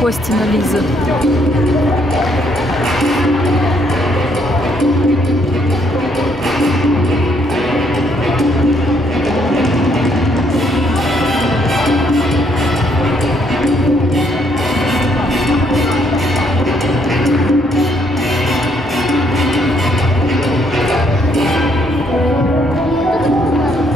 Костина Лиза.